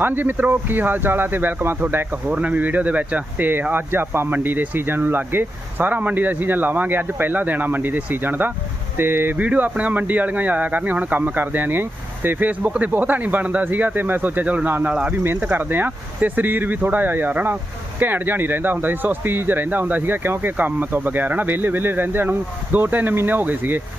ਹਾਂਜੀ ਮਿੱਤਰੋ, ਕੀ ਹਾਲ ਚਾਲ ਆ ਤੇ ਵੈਲਕਮ ਆ ਤੁਹਾਡਾ ਇੱਕ ਹੋਰ ਨਵੀਂ ਵੀਡੀਓ ਦੇ ਵਿੱਚ। ਤੇ ਅੱਜ ਆਪਾਂ ਮੰਡੀ ਦੇ ਸੀਜ਼ਨ ਨੂੰ ਲੱਗੇ ਸਾਰਾ ਮੰਡੀ ਦਾ ਸੀਜ਼ਨ ਲਾਵਾਂਗੇ। ਅੱਜ ਪਹਿਲਾ ਦੇਣਾ ਮੰਡੀ ਦੇ ਸੀਜ਼ਨ ਦਾ। ਤੇ ਵੀਡੀਓ ਆਪਣੀਆਂ ਮੰਡੀ ਵਾਲੀਆਂ ਹੀ ਆਇਆ ਕਰਨੀਆਂ, ਹੁਣ ਕੰਮ ਕਰਦਿਆਂ ਦੀਆਂ ਹੀ ਤੇ ਫੇਸਬੁੱਕ ਤੇ ਬਹੁਤਾ ਨਹੀਂ ਬਣਦਾ ਸੀਗਾ ਤੇ ਮੈਂ ਸੋਚਿਆ, ਚਲੋ ਨਾਲ ਨਾਲ ਆ ਵੀ ਮਿਹਨਤ ਕਰਦੇ ਆ। ਤੇ ਸਰੀਰ ਵੀ ਥੋੜਾ ਜਿਹਾ ਯਾਰ ਹਨਾ ਘੈਂਟ ਜਾਣੀ ਰਹਿੰਦਾ ਹੁੰਦਾ ਸੀ, ਸੁਸਤੀ 'ਚ ਰਹਿੰਦਾ ਹੁੰਦਾ ਸੀਗਾ, ਕਿਉਂਕਿ ਕੰਮ ਤੋਂ ਬਗੈਰ, ਹਨਾ, ਵਿਹਲੇ ਵਿਹਲੇ ਰਹਿੰਦਿਆਂ ਨੂੰ 2-3 ਮਹੀਨੇ ਹੋ ਗਏ ਸੀਗੇ,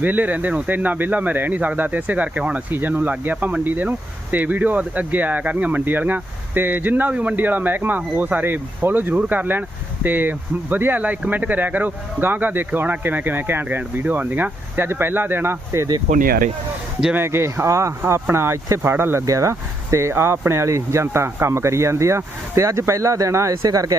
ਵਿਹਲੇ ਰਹਿੰਦੇ ਨੂੰ, ਤੇ ਇੰਨਾ ਵਿਹਲਾ ਮੈਂ ਰਹਿ ਨਹੀਂ ਸਕਦਾ, ਤੇ ਇਸੇ ਕਰਕੇ ਹੁਣ ਸੀਜ਼ਨ ਨੂੰ ਲੱਗ ਗਿਆ ਆਪਾਂ ਮੰਡੀ ਦੇ ਨੂੰ, ਤੇ ਵੀਡੀਓ ਅੱਗੇ ਆਇਆ ਕਰਨੀਆਂ ਮੰਡੀ ਵਾਲੀਆਂ, ਤੇ ਜਿੰਨਾ ਵੀ ਮੰਡੀ ਵਾਲਾ ਮਹਿਕਮਾ, ਉਹ ਸਾਰੇ ਫੋਲੋ ਜ਼ਰੂਰ ਕਰ ਲੈਣ, ਤੇ ਵਧੀਆ ਲਾਈਕ ਕਮੈਂਟ ਕਰਿਆ ਕਰੋ ਗਾਂ ਗਾਂ ਦੇਖਿਓ ਹਣਾ ਕਿਵੇਂ ਕਿਵੇਂ ਘੈਂਟ ਘੈਂਟ ਵੀਡੀਓ ਆਉਂਦੀਆਂ, ਤੇ ਅੱਜ ਪਹਿਲਾ ਦੇਣਾ ਤੇ ਦੇਖੋ ਨਿਆਰੇ, ਜਿਵੇਂ ਕਿ ਆ, ਆਪਣਾ ਇੱਥੇ ਫਾੜਾ ਲੱਗਿਆ ਵਾ ਤੇ ਆ ਆਪਣੇ ਵਾਲੀ ਜਨਤਾ ਕੰਮ ਕਰੀ ਜਾਂਦੀ ਆ। ਤੇ ਅੱਜ ਪਹਿਲਾ ਦਿਨ ਆ, ਇਸੇ ਕਰਕੇ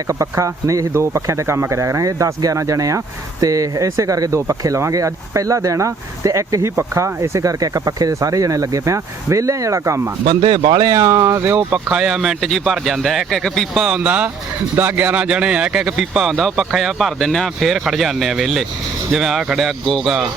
ਇੱਕ ਪੱਖਾ, ਨਹੀਂ, ਅਸੀਂ ਦੋ ਪੱਖਿਆਂ ਤੇ ਕੰਮ ਕਰਿਆ ਕਰਾਂਗੇ। 10 11 ਜਣੇ ਆ, ਤੇ ਇਸੇ ਕਰਕੇ ਦੋ ਪੱਖੇ ਲਵਾਂਗੇ। ਅੱਜ ਪਹਿਲਾ ਦਿਨ ਆ, ਤੇ ਇੱਕ ਹੀ ਪੱਖਾ, ਇਸੇ ਕਰਕੇ ਇੱਕ ਪੱਖੇ ਦੇ ਸਾਰੇ ਜਣੇ ਲੱਗੇ ਪਿਆ ਵਿਹਲਿਆਂ ਜਿਹੜਾ ਕੰਮ ਆ। ਬੰਦੇ ਬਾਲੇ ਆ ਤੇ ਉਹ ਪੱਖਾ ਆ ਮਿੰਟ ਜੀ ਭਰ ਜਾਂਦਾ ਇੱਕ ਇੱਕ ਪੀਪਾ ਆਉਂਦਾ 10 11 ਜਣੇ ਆ ਇੱਕ ਇੱਕ ਪੀਪਾ ਆਉਂਦਾ ਉਹ ਪੱਖਾ ਆ ਭਰ ਦਿੰਨੇ ਆ, ਫੇਰ ਖੜ ਜਾਂਦੇ ਆ ਵਿਹਲੇ। ਜਿਵੇਂ ਆ ਖੜਿਆ ਗੋਗਾ,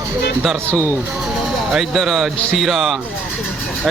ਦਰਸੂ, ਇੱਧਰ ਸੀਰਾ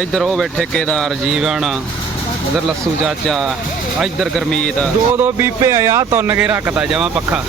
ਇੱਧਰ ਉਹ ਬੈਠੇ ਕੇਦਾਰ ਜੀਵਨ ਇੱਧਰ ਲੱਸੂ ਚਾਚਾ, ਇੱਧਰ ਗਰਮੀਤ। ਦੋ ਦੋ ਬੀਪੇ ਆ ਤੁੰਨ ਕੇ ਰੱਖਦਾ ਜਮਾ ਪੱਖਾ।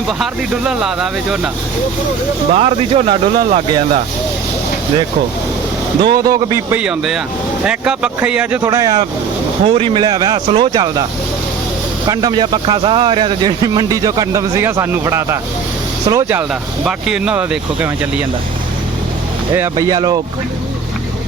ਬਾਹਰ ਦੀ ਡੁੱਲਣ ਲਾਦਾ ਵੇ ਝੋਨਾ। ਬਾਹਰ ਦੀ ਝੋਨਾ ਡੁੱਲਣ ਲੱਗ ਜਾਂਦਾ। ਦੇਖੋ, ਦੋ ਦੋ ਬੀਪੇ ਹੀ ਆਉਂਦੇ ਆ। ਇੱਕ ਆ ਪੱਖਾ ਹੀ ਅੱਜ ਥੋੜਾ ਜਿਹਾ ਹੋਰ ਹੀ ਮਿਲਿਆ ਵਾ ਸਲੋ ਚੱਲਦਾ। ਕੰਡਮ ਜਿਹਾ ਪੱਖਾ ਸਾਰਿਆਂ ਤੋਂ, ਜਿਹੜੀ ਮੰਡੀ ਚੋਂ ਕੰਡਮ ਸੀਗਾ, ਸਾਨੂੰ ਫੜਾਤਾ। ਸਲੋ ਚੱਲਦਾ। ਬਾਕੀ ਇਹਨਾਂ ਦਾ ਦੇਖੋ ਕਿਵੇਂ ਚੱਲੀ ਜਾਂਦਾ। ਇਹ ਆ ਬਈਆ ਲੋਕ।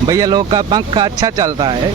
ਭਈਆ ਲੋਕ ਦਾ ਪੰਖਾ ਅੱਛਾ ਚੱਲਦਾ ਹੈ।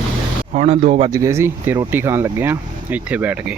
ਹੁਣ 2 ਵੱਜ ਗਏ ਸੀ ਤੇ ਰੋਟੀ ਖਾਣ ਲੱਗੇ ਆ। ਇੱਥੇ ਬੈਠ ਕੇ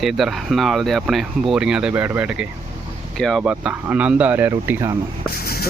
ਤੇ ਇਧਰ ਨਾਲ ਦੇ ਆਪਣੇ ਬੋਰੀਆਂ ਤੇ ਬੈਠ ਬੈਠ ਕੇ ਕਿਆ ਬਾਤਾਂ, ਆਨੰਦ ਆ ਰਿਹਾ ਰੋਟੀ ਖਾਣ ਨੂੰ।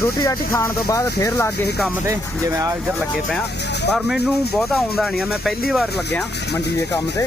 ਰੋਟੀ ਰਾਟੀ ਖਾਣ ਤੋਂ ਬਾਅਦ ਫੇਰ ਲੱਗ ਗਏ ਸੀ ਕੰਮ ਤੇ, ਜਿਵੇਂ ਆ ਇੱਧਰ ਲੱਗੇ ਪਿਆ ਪਰ ਮੈਨੂੰ ਬਹੁਤਾ ਆਉਂਦਾ ਨਹੀਂ ਆ, ਮੈਂ ਪਹਿਲੀ ਵਾਰ ਲੱਗਿਆ ਮੰਡੀ ਦੇ ਕੰਮ ਤੇ।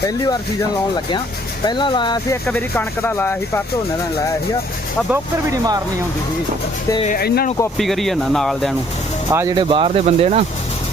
ਪਹਿਲੀ ਵਾਰ ਸੀਜ਼ਨ ਲਾਉਣ ਲੱਗਿਆ। ਪਹਿਲਾਂ ਲਾਇਆ ਸੀ, ਇੱਕ ਵਾਰੀ ਕਣਕ ਦਾ ਲਾਇਆ ਸੀ, ਪਰ ਝੋਨੇ ਦਾ ਲਾਇਆ ਸੀ ਆ ਬੌਕਰ ਵੀ ਨਹੀਂ ਮਾਰਨੀ ਆਉਂਦੀ ਸੀ ਤੇ ਇਹਨਾਂ ਨੂੰ ਕਾਪੀ ਕਰੀ ਜਾਂਦਾ ਨਾਲ ਦਿਆਂ ਨੂੰ। ਆ ਜਿਹੜੇ ਬਾਹਰ ਦੇ ਬੰਦੇ ਨਾ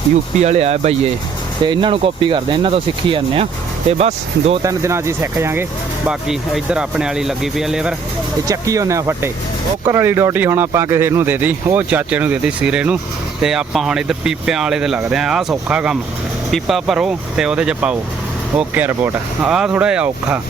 ਯੂਪੀ ਵਾਲੇ ਆ ਬਈਏ ਤੇ ਇਹਨਾਂ ਨੂੰ ਕਾਪੀ ਕਰਦੇ ਇਹਨਾਂ ਤੋਂ ਸਿੱਖੀ ਜਾਂਦੇ ਆ। ਤੇ ਬਸ ਦੋ ਤਿੰਨ ਦਿਨਾਂ 'ਚ ਹੀ ਸਿੱਖ ਜਾਾਂਗੇ। ਬਾਕੀ ਇੱਧਰ ਆਪਣੇ ਵਾਲੀ ਲੱਗੀ ਪਈ ਆ ਲੇਬਰ। ਤੇ ਚੱਕੀ ਹੁੰਨੇ ਆ ਫੱਟੇ। ਓਕਰ ਵਾਲੀ ਡੋਟੀ ਹੁਣ ਆਪਾਂ ਕਿਸੇ ਨੂੰ ਦੇ ਦੀ ਉਹ ਚਾਚੇ ਨੂੰ ਦੇ ਦੀ ਸੀਰੇ ਨੂੰ। ਤੇ ਆਪਾਂ ਹੁਣ ਇੱਧਰ ਪੀਪਿਆਂ ਵਾਲੇ ਤੇ ਲੱਗਦੇ ਆ। ਆਹ ਸੌਖਾ ਕੰਮ। ਪੀਪਾ ਭਰੋ ਤੇ ਉਹਦੇ 'ਚ ਪਾਓ। Okay report. ਆਹ ਥੋੜਾ ਜਿਹਾ ਔਖਾ।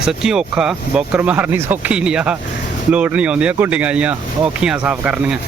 ਸੱਚੀ ਔਖਾ। ਬੌਕਰ ਮਾਰਨੀ ਸੌਖੀ ਨਹੀਂ ਆ। ਲੋਟ ਨਹੀਂ ਆਉਂਦੀਆਂ ਘੁੰਡੀਆਂ ਜੀਆਂ ਔਖੀਆਂ ਸਾਫ਼ ਕਰਨੀਆਂ।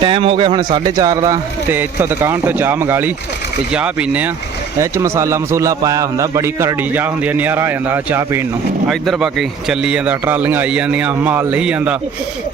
ਟਾਈਮ ਹੋ ਗਿਆ ਹੁਣ 4:30 ਦਾ ਤੇ ਇੱਥੋਂ ਦੁਕਾਨ ਤੋਂ ਚਾਹ ਮੰਗਾ ਲਈ ਤੇ ਚਾਹ ਪੀਨੇ ਆ ਇਹ ਚ ਮਸਾਲਾ ਮਸੂਲਾ ਪਾਇਆ ਹੁੰਦਾ, ਬੜੀ ਕਰੜੀ ਚਾਹ ਹੁੰਦੀ ਹੈ, ਨਿਆਰਾ ਆ ਜਾਂਦਾ ਚਾਹ ਪੀਣ ਨੂੰ। ਇੱਧਰ ਬਾਕੀ ਚੱਲੀ ਜਾਂਦਾ, ਟਰਾਲੀਆਂ ਆਈ ਜਾਂਦੀਆਂ, ਮਾਲ ਲਈ ਜਾਂਦਾ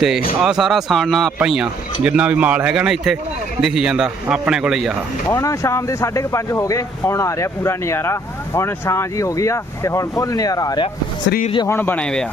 ਤੇ ਆ ਸਾਰਾ ਸਾਨਾ ਆਪਾਂ ਹੀ ਆ, ਜਿੰਨਾ ਵੀ ਮਾਲ ਹੈਗਾ ਨਾ ਇੱਥੇ। ਦਿਖੀ ਜਾਂਦਾ, ਆਪਣੇ ਕੋਲ ਹੀ ਆਹ। ਹੁਣ ਸ਼ਾਮ ਦੇ 5:30 ਹੋ ਗਏ, ਹੁਣ ਆ ਰਿਹਾ ਪੂਰਾ ਨਜ਼ਾਰਾ। ਹੁਣ ਛਾਂ ਜੀ ਹੋ ਗਈ ਆ ਤੇ ਹੁਣ ਫੁੱਲ ਨਜ਼ਾਰਾ ਆ ਰਿਹਾ। ਸਰੀਰ ਜੇ ਹੁਣ ਬਣੇ ਹੋਏ ਆ,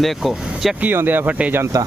ਦੇਖੋ, ਚੱਕੀ ਆਉਂਦੇ ਆ ਫੱਟੇ ਜਨਤਾ।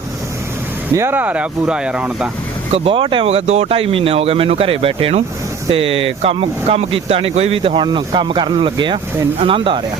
ਨਜ਼ਾਰਾ ਆ ਰਿਹਾ ਪੂਰਾ ਯਾਰ ਹੁਣ ਤਾਂ। ਕੋ ਬਹੁਤ ਟਾਈਮ ਹੋ ਗਿਆ 2 2.5 ਮਹੀਨੇ ਹੋ ਗਏ ਮੈਨੂੰ ਘਰੇ ਬੈਠੇ ਨੂੰ ਤੇ ਕੰਮ ਕੰਮ ਕੀਤਾ ਨਹੀਂ ਕੋਈ ਵੀ ਤੇ ਹੁਣ ਕੰਮ ਕਰਨ ਲੱਗੇ ਆ ਤੇ ਆਨੰਦ ਆ ਰਿਹਾ।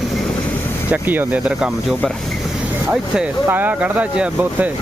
ਚੱਕੀ ਆਉਂਦੇ ਇਧਰ ਕੰਮ ਚੋਬਰ ਇੱਥੇ ਤਾਇਆ ਕੱਢਦਾ ਚੈਬ ਉੱਥੇ।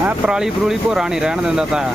ਐ ਪਰਾਲੀ ਪਰੂਲੀ ਭੋਰਾ ਨਹੀਂ ਰਹਿਣ ਦਿੰਦਾ ਤਾਇਆ।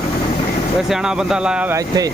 ਇਹ ਸਿਆਣਾ ਬੰਦਾ ਲਾਇਆ ਵਾ ਇੱਥੇ।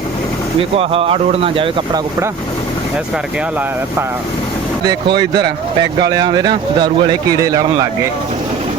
ਵੀ ਕੋ ਅੜ ਉੜ ਨਾ ਜਾਵੇ ਕੱਪੜਾ ਕੁਪੜਾ। ਇਸ ਕਰਕੇ ਆ ਲਾਇਆ ਵਾ ਦੇਖੋ ਇੱਧਰ ਪੈਗ ਵਾਲਿਆਂ ਦੇ ਨਾ ਦਾਰੂ ਵਾਲੇ ਕੀੜੇ ਲੜਨ ਲੱਗ ਗਏ।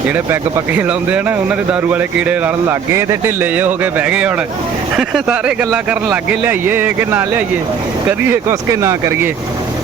ਜਿਹੜੇ ਪੈਗ ਪੱਕੇ ਲਾਉਂਦੇ ਆ ਨਾ, ਉਹਨਾਂ ਦੇ ਦਾਰੂ ਵਾਲੇ ਕੀੜੇ ਲੜਨ ਲੱਗ ਗਏ ਤੇ ਢਿੱਲੇ ਜੇ ਹੋ ਕੇ ਬਹਿ ਗਏ ਹੁਣ। ਸਾਰੇ ਗੱਲਾਂ ਕਰਨ ਲੱਗ ਗਏ, ਲਿਆਈਏ ਕਿ ਨਾ ਲਿਆਈਏ। ਕਰੀਏ ਕੁਛ ਕਿ ਨਾ ਕਰੀਏ।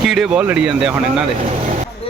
ਕੀੜੇ ਬਹੁਤ ਲੜੀ ਜਾਂਦੇ ਹੁਣ ਇਹਨਾਂ ਦੇ।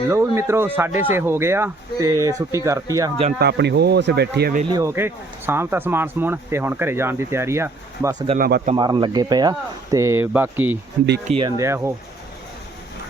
ਲੋ ਵੀ ਮਿੱਤਰੋ 6:30 ਹੋ ਗਿਆ ਤੇ ਛੁੱਟੀ ਕਰਤੀ ਆ। ਜਨਤਾ ਆਪਣੀ ਹੋ ਬੈਠੀ ਆ, ਵਿਹਲੀ ਹੋ ਕੇ ਸ਼ਾਮ ਤਾਂ ਸਮਾਨ ਸਮੂਨ ਤੇ ਹੁਣ ਘਰੇ ਜਾਣ ਦੀ ਤਿਆਰੀ ਆ। ਬਸ ਗੱਲਾਂ ਬਾਤਾਂ ਮਾਰਨ ਲੱਗੇ ਪਏ ਆ ਤੇ ਬਾਕੀ ਡਿੱਕੀ ਜਾਂਦੇ ਆ ਉਹ।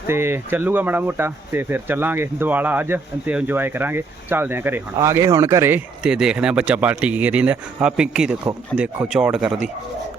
ਤੇ ਚੱਲੂਗਾ ਮਾੜਾ ਮੋਟਾ ਤੇ ਫਿਰ ਚੱਲਾਂਗੇ ਦਿਵਾਲਾ ਅੱਜ ਤੇ ਇੰਜੋਏ ਕਰਾਂਗੇ। ਚੱਲਦੇ ਆਂ ਘਰੇ ਹੁਣ। ਆ ਗਏ ਹੁਣ ਘਰੇ ਤੇ ਦੇਖਦੇ ਆਂ ਬੱਚਾ ਪਾਰਟੀ ਕੀ ਕਰੀ ਜਾਂਦਾ ਆ ਪਿੰਕੀ ਦੇਖੋ ਦੇਖੋ ਚੌੜ ਕਰਦੀ।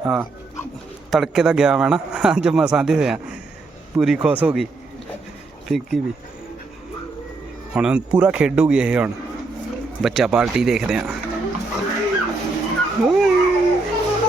ਹਾਂ ਤੜਕੇ ਦਾ ਗਿਆ ਮੈਂ ਨਾ, ਅੱਜ ਮਸਾਂ ਦੇ ਹੋਇਆ। ਪੂਰੀ ਖੁਸ਼ ਹੋ ਗਈ। ਪਿੰਕੀ ਵੀ। ਹੁਣ ਪੂਰਾ ਖੇਡੂਗੀ ਇਹ ਹੁਣ। ਬੱਚਾ ਪਾਰਟੀ ਦੇਖਦੇ ਆਂ।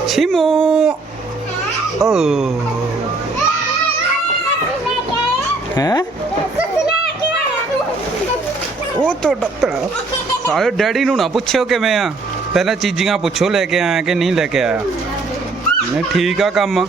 ਛਿਮੋ। ਓ। ਹੈ? ਉਹ ਤੁਹਾਡਾ ਭਰਾ, ਸਾਰੇ ਡੈਡੀ ਨੂੰ ਨਾ ਪੁੱਛਿਓ ਕਿਵੇਂ ਆ। ਪਹਿਲਾਂ ਚੀਜ਼ੀਆਂ ਪੁੱਛੋ ਲੈ ਕੇ ਆਇਆ ਕਿ ਨਹੀਂ ਲੈ ਕੇ ਆਇਆ। ਨਹੀਂ, ਠੀਕ ਆ ਕੰਮ।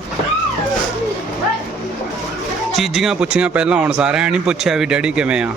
ਚੀਜ਼ੀਆਂ ਪੁੱਛੀਆਂ ਪਹਿਲਾਂ ਹੁਣ ਸਾਰਿਆਂ ਨੇ ਪੁੱਛਿਆ ਵੀ ਡੈਡੀ ਕਿਵੇਂ ਆ।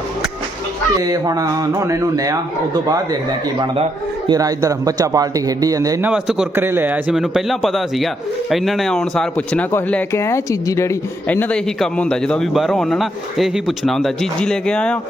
ਤੇ ਹੁਣ ਨਹਾਉਣੇ ਨੂੰ ਨਿਆ ਉਸ ਤੋਂ ਬਾਅਦ ਦੇਖਦੇ ਆ ਕੀ ਬਣਦਾ। ਫਿਰ ਆ ਇੱਧਰ ਬੱਚਾ ਪਾਰਟੀ ਖੇਡੀ ਜਾਂਦੇ ਇਹਨਾਂ ਵਾਸਤੇ ਕੁਰਕਰੇ ਲੈ ਆਇਆ ਸੀ, ਮੈਨੂੰ ਪਹਿਲਾਂ ਪਤਾ ਸੀਗਾ। ਇਹਨਾਂ ਨੇ ਆਉਣ ਸਾਰ ਪੁੱਛਣਾ ਕੁਝ ਲੈ ਕੇ ਆਇਆ ਚੀਜੀ ਡੈਡੀ? ਇਹਨਾਂ ਦਾ ਇਹੀ ਕੰਮ ਹੁੰਦਾ, ਜਦੋਂ ਵੀ ਬਾਹਰੋਂ ਆਉਣਾ ਨਾ, ਇਹੀ ਪੁੱਛਣਾ ਹੁੰਦਾ, ਚੀਜੀ ਲੈ ਕੇ ਆਇਆ?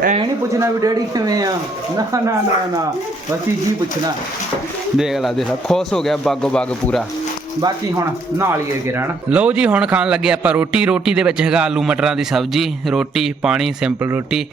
ਐ ਨਹੀਂ ਪੁੱਛਣਾ ਵੀ ਡੈਡੀ ਕਿਵੇਂ ਆ। ਨਾ ਨਾ ਨਾ ਨਾ, ਬਸ ਚੀਜੀ ਪੁੱਛਣਾ। ਦੇਖ ਲਾ ਦੇਖ ਲਾ, ਖੁਸ਼ ਹੋ ਗਿਆ ਬਾਗੋ ਬਾਗ ਪੂਰਾ। ਬਾਕੀ ਹੁਣ ਨਾਲ ਹੀ ਗਿਰਨ ਲਓ ਜੀ, ਹੁਣ ਖਾਣ ਲੱਗੇ ਆਪਾਂ ਰੋਟੀ। ਰੋਟੀ ਦੇ ਵਿੱਚ ਹੈਗਾ ਆਲੂ ਮਟਰਾਂ ਦੀ ਸਬਜ਼ੀ, ਰੋਟੀ, ਪਾਣੀ ਸਿੰਪਲ ਰੋਟੀ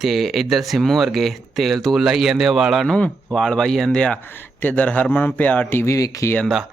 ਤੇ ਇੱਧਰ ਸਿੰਮੂ ਵਰਗੇ ਤੇਲ ਤੂਲ ਲਾਈ ਜਾਂਦੇ ਆ ਵਾਲਾਂ ਨੂੰ, ਵਾਲ ਵਾਈ ਜਾਂਦੇ ਆ ਤੇ ਇੱਧਰ ਹਰਮਨ ਪਿਆ ਟੀਵੀ ਵੇਖੀ ਜਾਂਦਾ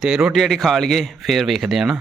ਤੇ ਰੋਟੀ ਜਿਹੜੀ ਖਾ ਲਈਏ, ਫੇਰ ਵੇਖਦੇ ਆ ਨਾ।